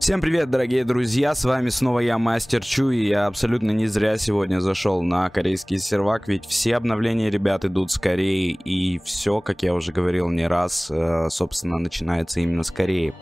Всем привет, дорогие друзья, с вами снова я, Мастер Чу, и я абсолютно не зря сегодня зашел на корейский сервак, ведь все обновления, ребят, идут скорее, и все, как я уже говорил не раз, э, собственно, начинается именно с Кореи.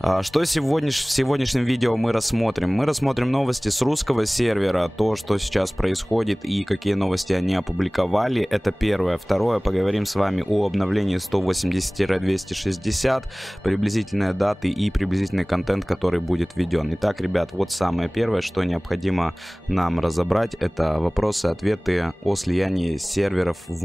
А, что сегодняш... в сегодняшнем видео мы рассмотрим? Мы рассмотрим новости с русского сервера, то, что сейчас происходит и какие новости они опубликовали. Это первое. Второе, поговорим с вами о обновлении 180-260, приблизительные даты и приблизительный контент, который будет введен. Итак, ребят, вот самое первое, что необходимо нам разобрать, это вопросы-ответы о слиянии серверов в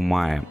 мае.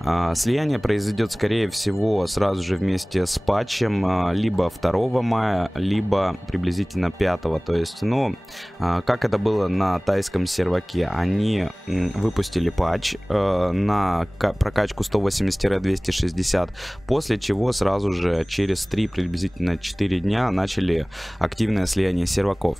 А, слияние произойдет, скорее всего, сразу же вместе с патчем, а, либо 2 мая, либо приблизительно 5. То есть, ну, а, как это было на тайском серваке, они выпустили патч на прокачку 180-260, после чего сразу же через 3, приблизительно 4 дня начали активное слияние серваков.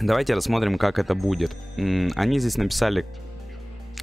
Давайте рассмотрим, как это будет. Они здесь написали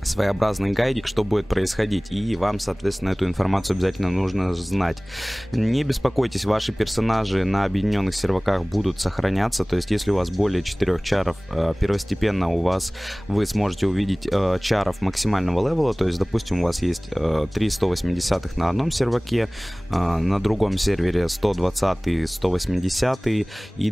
своеобразный гайдик, что будет происходить, и вам, соответственно, эту информацию обязательно нужно знать. Не беспокойтесь, ваши персонажи на объединенных серваках будут сохраняться, то есть если у вас более 4 чаров, э, первостепенно у вас вы сможете увидеть э, чаров максимального левела, то есть, допустим, у вас есть э, 3 180 на одном серваке, э, на другом сервере 120, 180 и,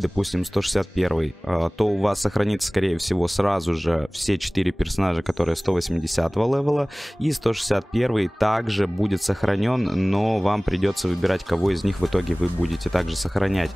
допустим, 161, э, то у вас сохранится, скорее всего, сразу же все 4 персонажа, которые 180 180 левела. И 161 также будет сохранен, но вам придется выбирать, кого из них в итоге вы будете также сохранять.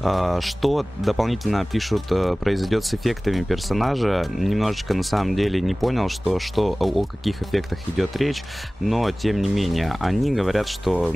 А, что дополнительно пишут э, произойдет с эффектами персонажа, немножечко на самом деле не понял, что, что о каких эффектах идет речь, но тем не менее, они говорят, что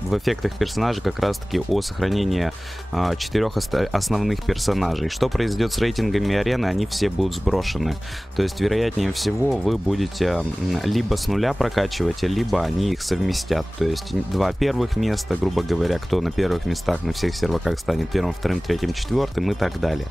в эффектах персонажа как раз таки о сохранении а, четырех основных персонажей. Что произойдет с рейтингами арены, они все будут сброшены. То есть, вероятнее всего, вы будете будете либо с нуля прокачивать, либо они их совместят. То есть два первых места, грубо говоря, кто на первых местах на всех серваках станет первым, вторым, третьим, четвертым и так далее.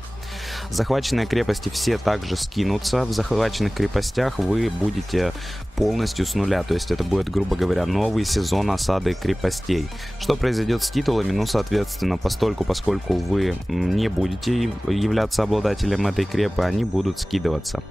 Захваченные крепости все также скинутся. В захваченных крепостях вы будете полностью с нуля. То есть это будет, грубо говоря, новый сезон осады крепостей. Что произойдет с титулами? Ну, соответственно, постольку, поскольку вы не будете являться обладателем этой крепы, они будут скидываться.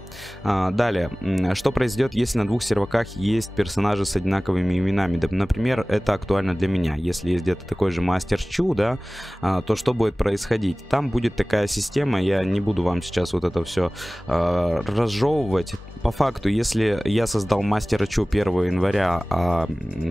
А, далее, что произойдет, если на двух серваках есть персонажи с одинаковыми именами? Например, это актуально для меня. Если есть где-то такой же Мастер Чу, да, а, то что будет происходить? Там будет такая система, я не буду вам сейчас вот это все а, разжевывать. По факту, если я создал Мастера Чу 1 января, а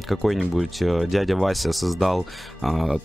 какой-нибудь э, дядя Вася создал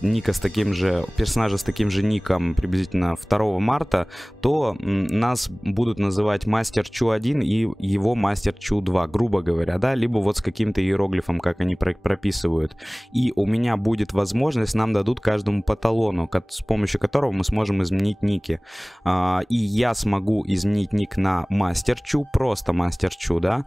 ника с таким же, персонажа с таким же ником приблизительно 2 марта, то нас будут называть Мастер Чу 1 и его Мастер Чу 2, грубо говоря, да, либо вот с каким-то иероглифом, как они прописывают. И у меня будет возможность, нам дадут каждому по талону, с помощью которого мы сможем изменить ники. А, и я смогу изменить ник на Мастер Чу, просто Мастер Чу, да,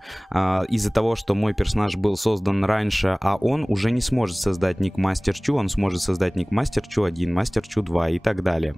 а, из-за того, что мой персонаж был создан раньше, а он уже не сможет создать ник Мастер Чу, он сможет создать ник Мастер Чу 1, Мастер Чу 2 и так далее.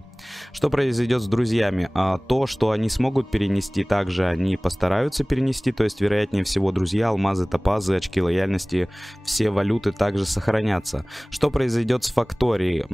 Что произойдет с друзьями? А, то, что они смогут перенести, также они постараются перенести, то есть, вероятнее всего, друзья, алмазы, топазы, очки лояльности, все валюты также сохранятся. Что произойдет с факторией?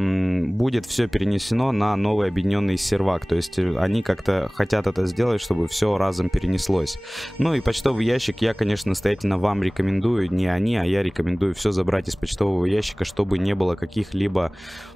Будет все перенесено на новый объединенный сервак, то есть э, они как-то хотят это сделать, чтобы все разом перенеслось. Ну и почтовый ящик я, конечно, настоятельно вам рекомендую, не они, а я рекомендую все забрать из почтового ящика, чтобы не было каких-либо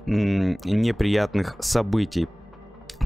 неприятных событий.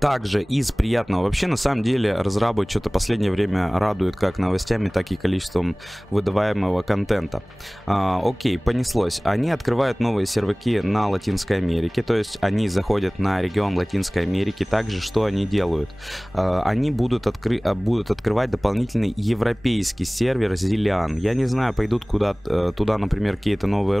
Также из приятного, вообще на самом деле разрабы что-то последнее время радуют как новостями, так и количеством выдаваемого контента. А, окей, понеслось. Они открывают новые серваки на Латинской Америке, то есть они заходят на регион Латинской Америки. Также что они делают? А, они будут, откры а, будут открывать дополнительный европейский сервер Zillian. Я не знаю, пойдут куда э, туда, например, какие-то новые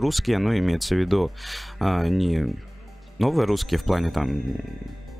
русские, ну имеется в виду а, не новые русские в плане там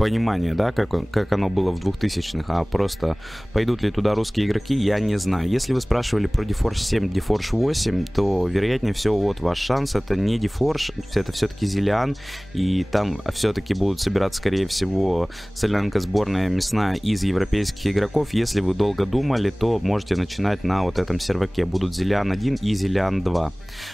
понимание, да, как, как оно было в 2000-х, а просто пойдут ли туда русские игроки, я не знаю. Если вы спрашивали про DeForce 7, DeForce 8, то вероятнее всего вот ваш шанс, это не DeForce, это все-таки Zillian, и там все-таки будут собираться, скорее всего, солянка сборная мясная из европейских игроков. Если вы долго думали, то можете начинать на вот этом серваке. Будут Zillian 1 и Zillian 2.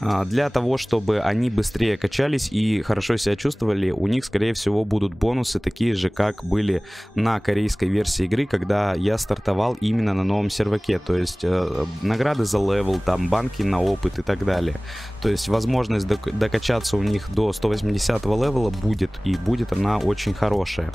А, для того, чтобы они быстрее качались и хорошо себя чувствовали, у них, скорее всего, будут бонусы такие же, как были на корейской версии игры, когда я стартовал именно на новом серваке. То есть э, награды за левел, там банки на опыт и так далее. То есть возможность докачаться у них до 180 левела будет, и будет она очень хорошая.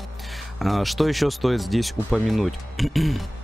А, что еще стоит здесь упомянуть?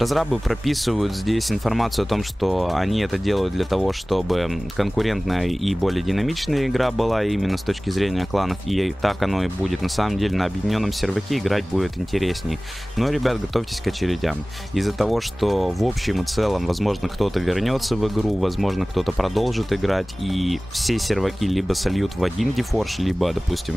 Разрабы прописывают здесь информацию о том, что они это делают для того, чтобы конкурентная и более динамичная игра была именно с точки зрения кланов, и так оно и будет. На самом деле на объединенном серваке играть будет интересней. Но, ребят, готовьтесь к очередям. Из-за того, что в общем и целом, возможно, кто-то вернется в игру, возможно, кто-то продолжит играть, и все серваки либо сольют в один DeForge, либо, допустим,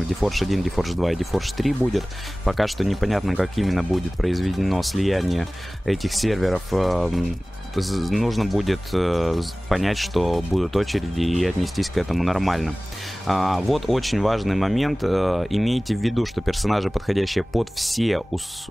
DeForge 1, DeForge 2 и DeForge 3 будет. Пока что непонятно, как именно будет произведено слияние этих серверов эм, нужно будет э, понять, что будут очереди и отнестись к этому нормально. А, вот очень важный момент. А, имейте в виду, что персонажи, подходящие под все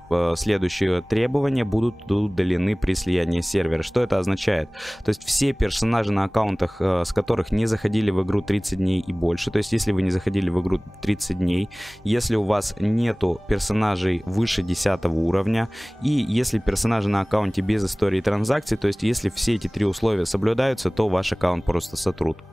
а, следующие требования, будут удалены при слиянии сервера. Что это означает? То есть все персонажи на аккаунтах, с которых не заходили в игру 30 дней и больше, то есть если вы не заходили в игру 30 дней, если у вас нету персонажей выше 10 уровня, и если персонажи на аккаунте без истории транзакций, то есть если все эти три условия соблюдаются, то ваш аккаунт просто сотрут.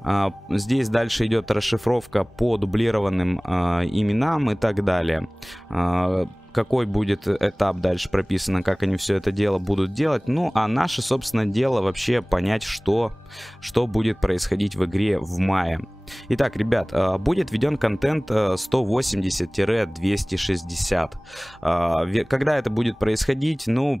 А, здесь дальше идет расшифровка по дублированным а, именам и так далее а, какой будет этап дальше прописано, как они все это дело будут делать. Ну, а наше, собственно, дело вообще понять, что, что будет происходить в игре в мае. Итак, ребят, будет введен контент 180-260. Когда это будет происходить? Ну,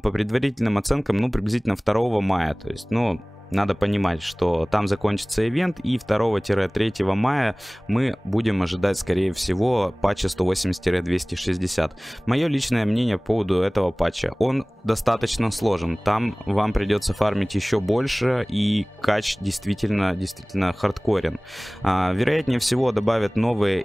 по предварительным оценкам, ну, приблизительно 2 мая. То есть, ну, надо понимать, что там закончится ивент, и 2-3 мая мы будем ожидать, скорее всего, патча 180-260. Мое личное мнение по поводу этого патча. Он достаточно сложен. Там вам придется фармить еще больше, и кач действительно, действительно хардкорен. А, вероятнее всего добавят новые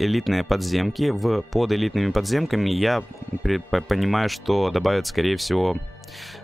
элитные подземки. В, под элитными подземками я при, понимаю, что добавят, скорее всего,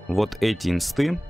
вот эти инсты.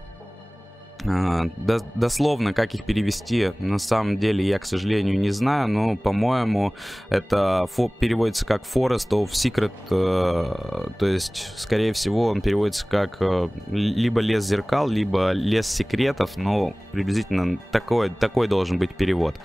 А, дословно, как их перевести, на самом деле я, к сожалению, не знаю, но, по-моему, это переводится как Forest of Secret, э, то есть, скорее всего, он переводится как э, либо лес зеркал, либо лес секретов, но приблизительно такой, такой должен быть перевод.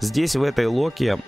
Здесь, в этой локе,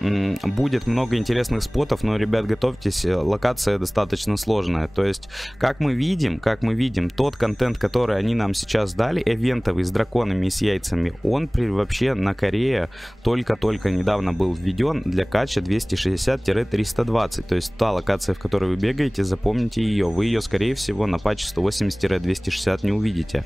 будет много интересных спотов, но, ребят, готовьтесь, э, локация достаточно сложная, то есть, как мы видим, как мы видим, тот контент, который они нам сейчас дали, эвентовый, с драконами и с яйцами, он при, вообще на Корее только-только недавно был введен для кача 260-320. То есть та локация, в которой вы бегаете, запомните ее. Вы ее, скорее всего, на патче 180-260 не увидите.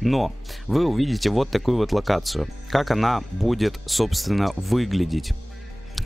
Но вы увидите вот такую вот локацию. Как она будет, собственно, выглядеть.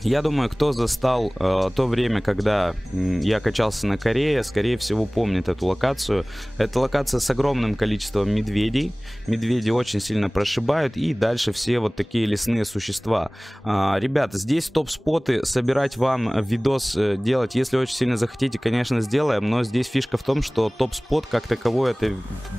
Я думаю, кто застал э, то время, когда я качался на Корее, скорее всего помнит эту локацию. Это локация с огромным количеством медведей. Медведи очень сильно прошибают. И дальше все вот такие лесные существа. Э, ребят, здесь топ-споты. Собирать вам видос э, делать, если очень сильно захотите, конечно, сделаем. Но здесь фишка в том, что топ-спот как таковой это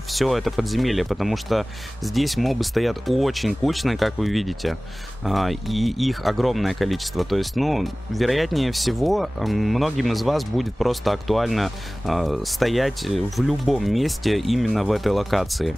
все это подземелье. Потому что здесь мобы стоят очень кучно, как вы видите. Э, и их огромное количество. То есть, ну, вероятнее всего, многим из вас будет просто актуально э, стоять в любом месте именно в этой локации.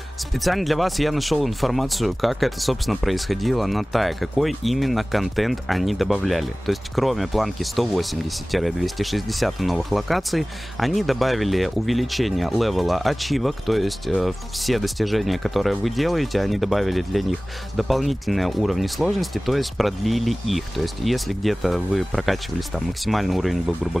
Специально для вас я нашел информацию, как это, собственно, происходило на Тае, какой именно контент они добавляли. То есть, кроме планки 180-260 новых локаций, они добавили увеличение левела ачивок, то есть э, все достижения, которые вы делаете, они добавили для них дополнительные уровни сложности, то есть продлили их. То есть, если где-то вы прокачивались, там максимальный уровень был, грубо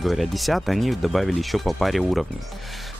говоря, 10, они добавили еще по паре уровней.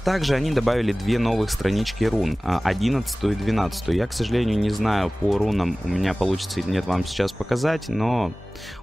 Также они добавили две новых странички рун, 11 и 12. Я, к сожалению, не знаю по рунам, у меня получится или нет вам сейчас показать, но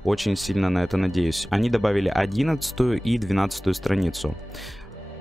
очень сильно на это надеюсь. Они добавили 11 и 12 страницу.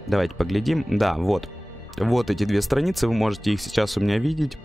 Давайте поглядим. Да, вот. Вот эти две страницы, вы можете их сейчас у меня видеть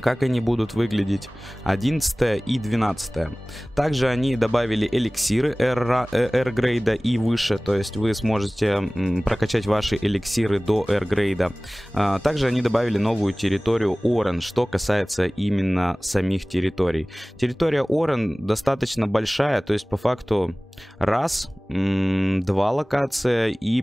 как они будут выглядеть 11 и 12 также они добавили эликсиры R грейда и выше то есть вы сможете прокачать ваши эликсиры до R грейда а, также они добавили новую территорию Орен что касается именно самих территорий. Территория Орен достаточно большая то есть по факту раз два локация и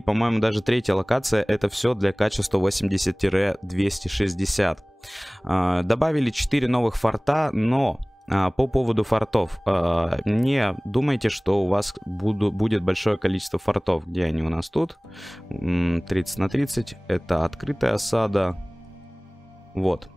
по-моему даже третья локация это все для качества 80-260 а, добавили 4 новых форта, но а, по поводу фортов. А, не думайте, что у вас буду, будет большое количество фортов. Где они у нас тут? 30 на 30. Это открытая осада. Вот.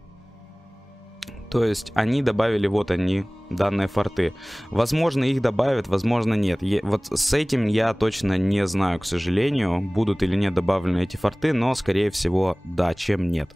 То есть они добавили, вот они, данные форты. Возможно, их добавят, возможно, нет. Е вот с этим я точно не знаю, к сожалению, будут или нет добавлены эти форты, но, скорее всего, да, чем нет.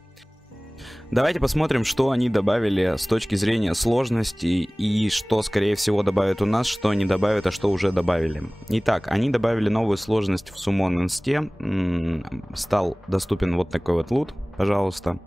Давайте посмотрим, что они добавили с точки зрения сложности и что, скорее всего, добавят у нас, что они добавят, а что уже добавили. Итак, они добавили новую сложность в Summon Инсте. Стал доступен вот такой вот лут пожалуйста.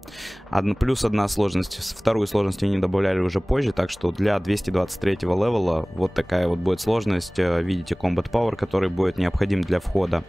Одна, плюс одна сложность. Вторую сложность они добавляли уже позже, так что для 223 левела вот такая вот будет сложность. Э, видите, Combat Power, который будет необходим для входа.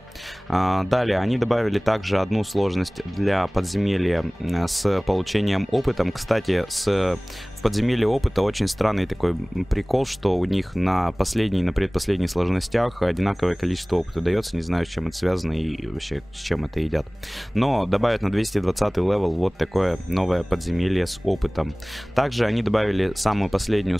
А, далее, они добавили также одну сложность для подземелья с получением опытом. Кстати, с в подземелье опыта очень странный такой прикол, что у них на последней на предпоследней сложностях одинаковое количество опыта дается. Не знаю, с чем это связано и вообще с чем это едят. Но добавят на 220 левел вот такое новое подземелье с опытом. Также они добавили самую последнюю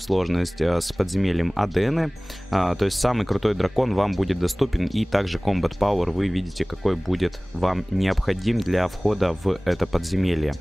сложность э, с подземельем Адены. А, то есть самый крутой дракон вам будет доступен. И также Combat Power вы видите, какой будет вам необходим для входа в это подземелье.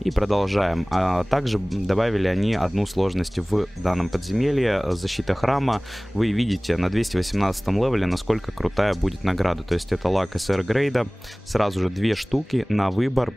И продолжаем. А также добавили они одну сложность в данном подземелье. Защита храма. Вы видите на 218 левеле, насколько крутая будет награда. То есть это лак SR грейда. Сразу же две штуки на выбор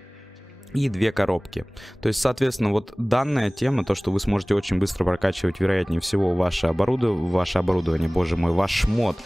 и две коробки. То есть, соответственно, вот данная тема, то, что вы сможете очень быстро прокачивать, вероятнее всего, ваше оборудование, ваше оборудование, боже мой, ваш мод,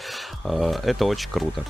э, это очень круто.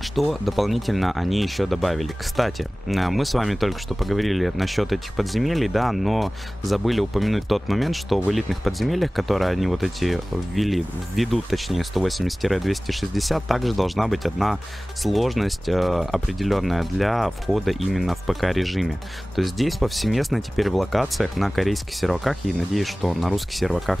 Что дополнительно они еще добавили? Кстати, э, мы с вами только что поговорили насчет этих подземелий, да, но забыли упомянуть тот момент, что в элитных подземельях, которые они вот эти ввели, введут, точнее, 180-260, также должна быть одна сложность э, определенная для входа именно в ПК-режиме. То есть здесь повсеместно теперь в локациях на корейских серваках, и надеюсь, что на русских серваках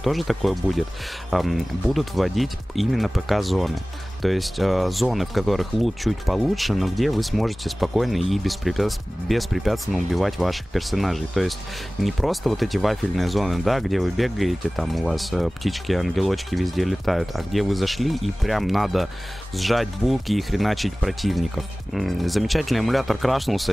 тоже такое будет, э, будут вводить именно ПК-зоны. То есть э, зоны, в которых лут чуть получше, но где вы сможете спокойно и беспрепятс... беспрепятственно убивать ваших персонажей. То есть не просто вот эти вафельные зоны, да, где вы бегаете, там у вас э, птички, ангелочки везде летают, а где вы зашли и прям надо сжать булки и хреначить противников. М-м, замечательный эмулятор крашнулся,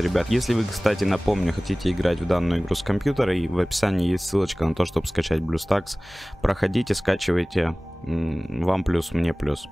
ребят. Если вы, кстати, напомню, хотите играть в данную игру с компьютера, и в описании есть ссылочка на то, чтобы скачать BlueStacks, проходите, скачивайте. М-м, вам плюс, мне плюс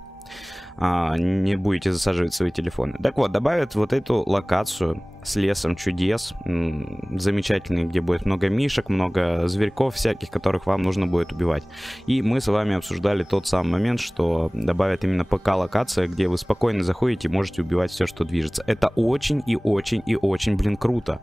а, не будете засаживать свои телефоны. Так вот, добавят вот эту локацию с лесом чудес, замечательный, где будет много мишек, много зверьков всяких, которых вам нужно будет убивать. И мы с вами обсуждали тот самый момент, что добавят именно ПК-локация, где вы спокойно заходите и можете убивать все, что движется. Это очень и очень и очень, блин, круто.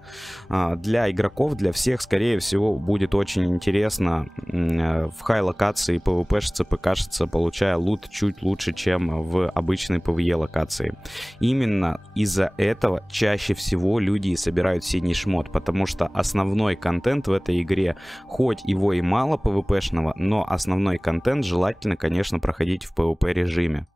А, для игроков, для всех, скорее всего, будет очень интересно э, в хай-локации PvP-шиться, ПК-шиться, получая лут чуть лучше, чем в обычной PvE локации. Именно из-за этого чаще всего люди собирают синий шмот, потому что основной контент в этой игре, хоть его и мало PvP-шного, но основной контент желательно, конечно, проходить в PvP режиме.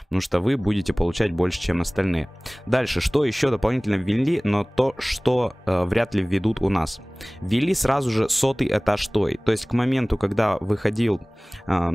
Потому что вы будете получать больше, чем остальные. Дальше, что еще дополнительно ввели, но то, что э, вряд ли введут у нас. Ввели сразу же сотый этаж той. То есть к моменту, когда выходил... Э,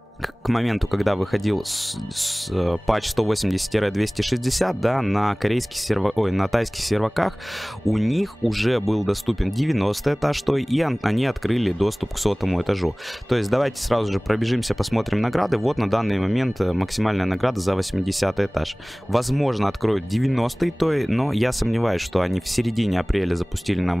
к моменту, когда выходил с, с, э, патч 180-260, да, на корейских серваках, ой, на тайских серваках, у них уже был доступен 90 этаж той, и они открыли доступ к сотому этажу. То есть давайте сразу же пробежимся, посмотрим награды. Вот на данный момент э, максимальная награда за 80 этаж. Возможно, откроют 90 той, но я сомневаюсь, что они в середине апреля запустили нам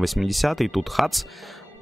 80 -й. Тут хац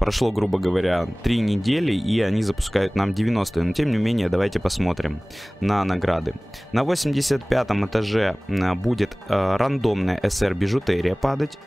прошло, грубо говоря, 3 недели, и они запускают нам 90 Но тем не менее, давайте посмотрим на награды. На 85 этаже будет э, рандомная SR бижутерия падать.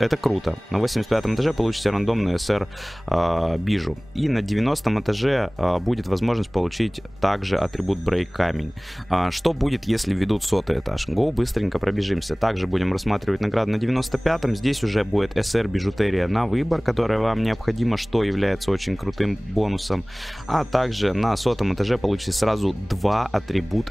Это круто. На 85 этаже получите рандомную SR э, бижу. И на 90 этаже э, будет возможность получить также атрибут брейк камень. Э, что будет, если ведут сотый этаж? Go, быстренько пробежимся. Также будем рассматривать награды на 95 -м. Здесь уже будет SR бижутерия на выбор, которая вам необходима необходимо, что является очень крутым бонусом. А также на сотом этаже получите сразу два атрибут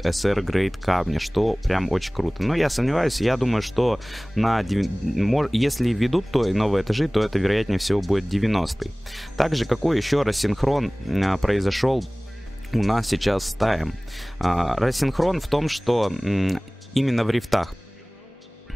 SR Grade камня, что прям очень круто. Но я сомневаюсь, я думаю, что на если ведут то и новые этажи, то это вероятнее всего будет 90 -й. Также какой еще рассинхрон а, произошел у нас сейчас с Таем? А, рассинхрон в том, что именно в рифтах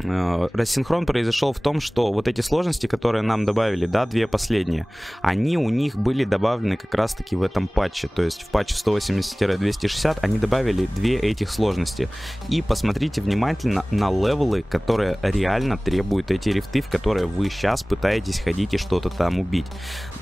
рассинхрон произошел в том, что вот эти сложности, которые нам добавили, да, две последние, они у них были добавлены как раз-таки в этом патче. То есть в патче 180-260 они добавили две этих сложности. И посмотрите внимательно на левелы, которые реально требуют эти рифты, в которые вы сейчас пытаетесь ходить и что-то там убить.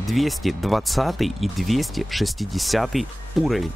220 и 260 уровень.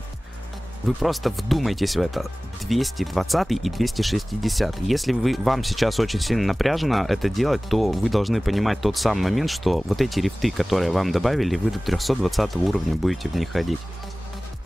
Вы просто вдумайтесь в это. 220 и 260. Если вы, вам сейчас очень сильно напряжено это делать, то вы должны понимать тот самый момент, что вот эти рифты, которые вам добавили, вы до 320 уровня будете в них ходить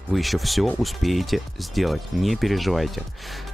вы еще все успеете сделать, не переживайте.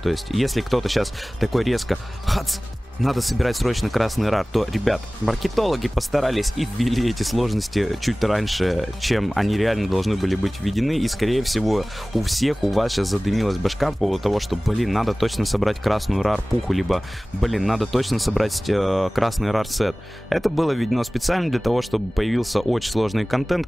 То есть, если кто-то сейчас такой резко, хац, надо собирать срочно красный рар, то, ребят, маркетологи постарались и ввели эти сложности чуть раньше, чем они реально должны были быть введены. И, скорее всего, у всех у вас сейчас задымилась башка по поводу того, что, блин, надо точно собрать красную рар пуху, либо, блин, надо точно собрать э, красный рар сет. Это было введено специально для того, чтобы появился очень сложный контент,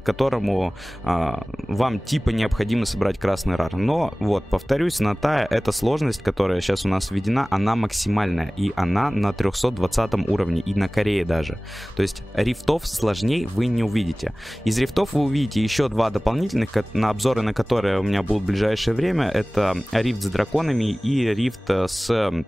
которому э, вам типа необходимо собрать красный рар. Но, вот, повторюсь, на Тая эта сложность, которая сейчас у нас введена, она максимальная, и она на 320 уровне и на Корее даже. То есть рифтов сложней вы не увидите. Из рифтов вы увидите еще два дополнительных, на обзоры на которые у меня будут в ближайшее время. Это рифт с драконами и рифт э, с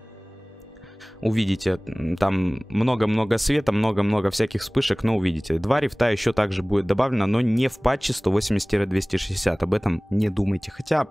увидите. Там много-много света, много-много всяких вспышек, но увидите. Два рифта еще также будет добавлено, но не в патче 180-260. Об этом не думайте. Хотя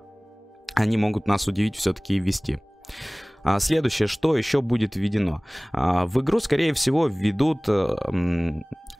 они могут нас удивить все-таки и ввести. А, следующее, что еще будет введено? А, в игру, скорее всего, введут... Э,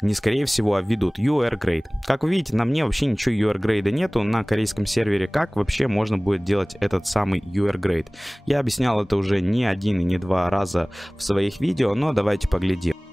не скорее всего, а введут UR Grade. Как вы видите, на мне вообще ничего UR Grade нету на корейском сервере. Как вообще можно будет делать этот самый UR Grade? Я объяснял это уже не один и не два раза в своих видео, но давайте поглядим.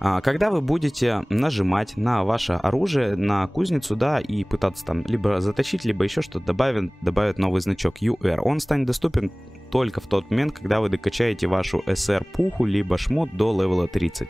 А, когда вы будете нажимать на ваше оружие, на кузницу, да, и пытаться там либо заточить, либо еще что-то добавить, добавить новый значок UR, он станет доступен только в тот момент, когда вы докачаете вашу SR пуху либо шмот до левела 30.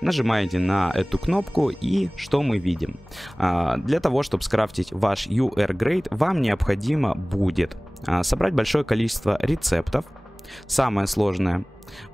Нажимаете на эту кнопку и что мы видим? А, для того, чтобы скрафтить ваш UR Grade, вам необходимо будет а, собрать большое количество рецептов. Самое сложное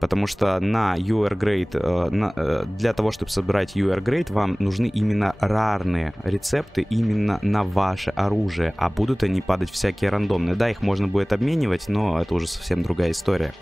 Потому что на UR Grade, э, э, для того, чтобы собрать UR Grade, вам нужны именно рарные рецепты именно на ваше оружие. А будут они падать всякие рандомные. Да, их можно будет обменивать, но это уже совсем другая история.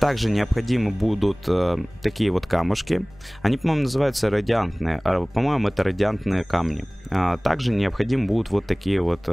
Также необходимы будут э, такие вот камушки. Они, по-моему, называются радиантные. А, по-моему, это радиантные камни. А, также необходимы будут вот такие вот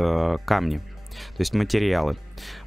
камни. То есть материалы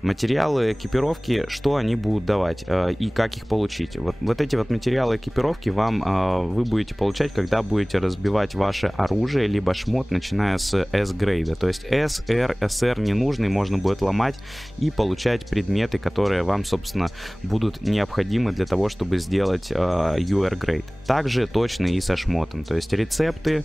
материалы экипировки, что они будут давать э, и как их получить. Вот, вот эти вот материалы экипировки вам э, вы будете получать, когда будете разбивать ваше оружие, либо шмот, начиная с S-грейда. То есть S, R, SR не нужны, можно будет ломать и получать предметы, которые вам, собственно, будут необходимы для того, чтобы сделать э, UR грейд. Также точно и со шмотом. То есть рецепты,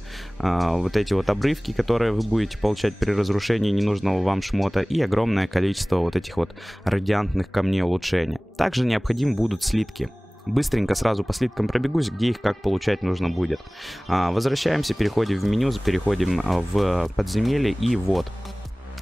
э, вот эти вот обрывки, которые вы будете получать при разрушении ненужного вам шмота и огромное количество количество вот этих вот радиантных камней улучшения. Также необходимы будут слитки. Быстренько сразу по слиткам пробегусь, где их как получать нужно будет. А, возвращаемся, переходим в меню, переходим а, в подземелье и вот.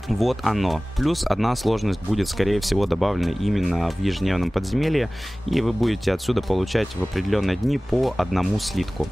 Вот оно. Плюс одна сложность будет, скорее всего, добавлена именно в ежедневном подземелье, и вы будете отсюда получать в определенные дни по одному слитку.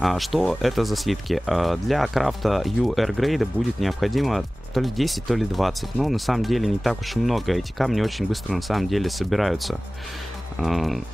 А, что это за слитки? А, для крафта UR грейда будет необходимо то ли 10, то ли 20. Но на самом деле не так уж и много. Эти камни очень быстро на самом деле собираются.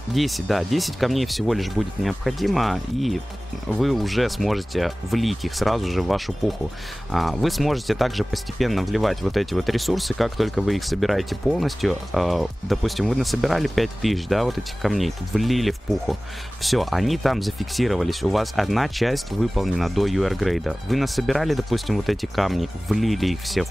10, э, да, 10 камней всего лишь будет необходимо, и вы уже сможете влить их сразу же в вашу пуху. А, вы сможете также постепенно вливать вот эти вот ресурсы, как только вы их собираете полностью. Э, допустим, вы насобирали 5000, да, вот этих камней, влили в пуху. Все, они там зафиксировались. У вас одна часть выполнена до UR грейда. Вы насобирали, допустим, вот эти камни, влили их все в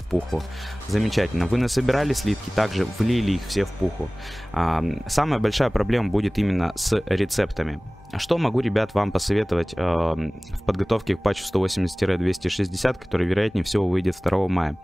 пуху. Замечательно. Вы насобирали слитки, также влили их все в пуху. А, самая большая проблема будет именно с рецептами. Что могу, ребят, вам посоветовать э, в подготовке к патчу 180-260, который, вероятнее всего, выйдет 2 мая?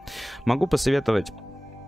Могу посоветовать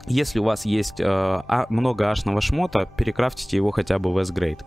если у вас есть э, а, много ашного шмота, перекрафтите его хотя бы в S-Grade.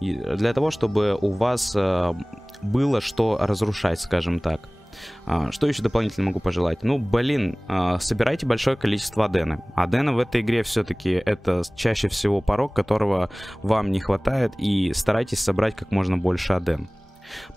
Для того, чтобы у вас э, было что разрушать, скажем так. А, что еще дополнительно могу пожелать? Ну, блин, а, собирайте большое количество адена. Адена в этой игре все-таки это чаще всего порог, которого вам не хватает, и старайтесь собрать как можно больше аден.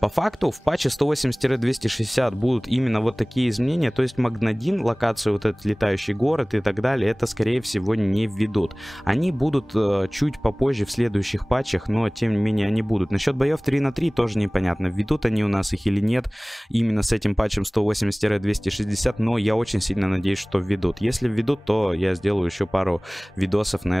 По факту в патче 180-260 будут именно вот такие изменения, то есть Магнадин, локацию вот этот летающий город и так далее, это скорее всего не введут. Они будут э, чуть попозже в следующих патчах, но тем не менее они будут. Насчет боев 3 на 3 тоже непонятно, введут они у нас их или нет, именно с этим патчем 180-260, но я очень сильно надеюсь, что введут. Если введут, то я сделаю еще пару видосов на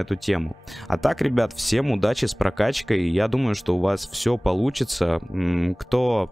эту тему. А так, ребят, всем удачи с прокачкой, я думаю, что у вас все получится кто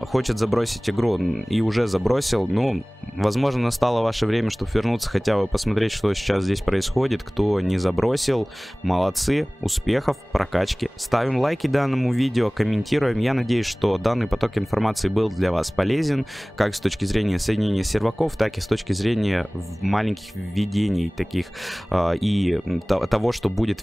хочет забросить игру и уже забросил, ну, возможно, настало ваше время, чтобы вернуться, хотя бы посмотреть, что сейчас здесь происходит. Кто не забросил, молодцы, успехов, прокачки. Ставим лайки данному видео, комментируем. Я надеюсь, что данный поток информации был для вас полезен, как с точки зрения соединения серваков, так и с точки зрения маленьких введений таких э, и того, что будет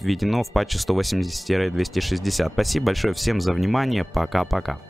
введено в патче 180-260. Спасибо большое всем за внимание. Пока-пока.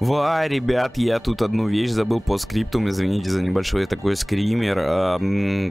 Ва, ребят, я тут одну вещь забыл по скрипту, извините за небольшой такой скример.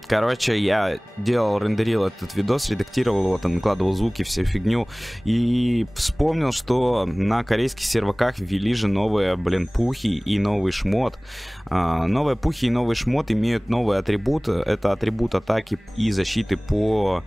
Короче, я делал, рендерил этот видос, редактировал его, там, накладывал звуки, всю фигню, и вспомнил, что на корейских серваках ввели же новые, блин, пухи и новый шмот. А, новые пухи и новый шмот имеют новый атрибут, это атрибут атаки и защиты по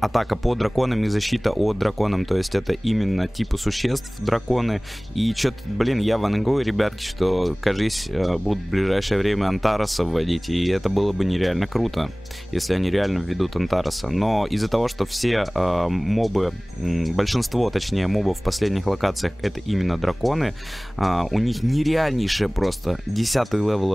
атака по драконам и защита от драконам. То есть это именно типы существ драконы. И что-то, блин, я вангую, ребятки, что, кажись, э, будут в ближайшее время Антараса вводить. И это было бы нереально круто, если они реально введут Антараса. Но из-за того, что все э, мобы, большинство, точнее, мобов в последних локациях это именно драконы, э, у них нереальнейшее просто 10 левел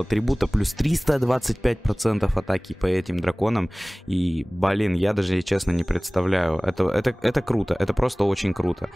атрибута плюс 325% атаки по этим драконам. И, блин, я даже, честно, не представляю. Это, это, это круто, это просто очень круто.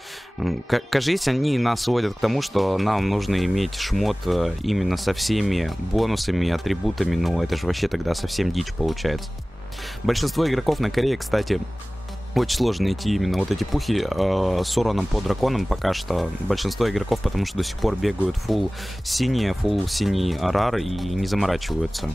Кажись, они нас сводят к тому, что нам нужно иметь шмот э, именно со всеми бонусами, атрибутами, но это же вообще тогда совсем дичь получается. Большинство игроков на Корее, кстати, очень сложно найти именно вот эти пухи э, с уроном по драконам пока что. Большинство игроков, потому что до сих пор бегают full синие, full синий арар и не заморачиваются.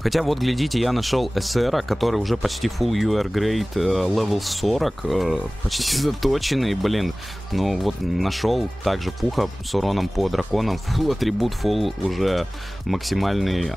Хотя вот, глядите, я нашел SR, который уже почти full UR grade, э, level 40, э, почти заточенный, блин. Ну вот нашел также пуха с уроном по драконам, full атрибут, full уже максимальный, э,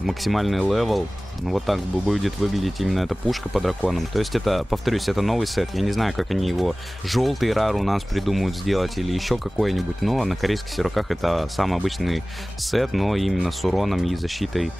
максимальный левел. Вот так будет выглядеть именно эта пушка по драконам. То есть это, повторюсь, это новый сет. Я не знаю, как они его желтый рар у нас придумают сделать или еще какой-нибудь, но на корейских серваках это самый обычный сет, но именно с уроном и защитой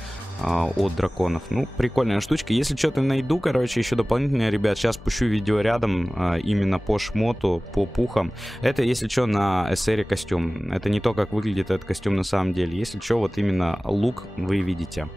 от драконов. Ну, прикольная штучка. Если что-то найду, короче, еще дополнительно, ребят, сейчас пущу видео рядом а, именно по шмоту, по пухам. Это, если что, на SR костюм. Это не то, как выглядит этот костюм на самом деле. Если что, вот именно лук вы видите.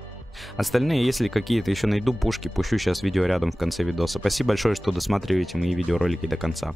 Остальные, если какие-то еще найду пушки, пущу сейчас видео рядом в конце видоса. Спасибо большое, что досматриваете мои видеоролики до конца.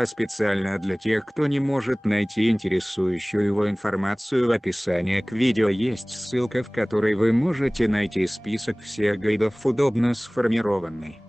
А специально для тех, кто не может найти интересующую его информацию в описании к видео есть ссылка в которой вы можете найти список всех гайдов удобно сформированный.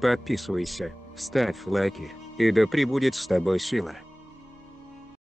Подписывайся, ставь лайки, и да пребудет с тобой сила.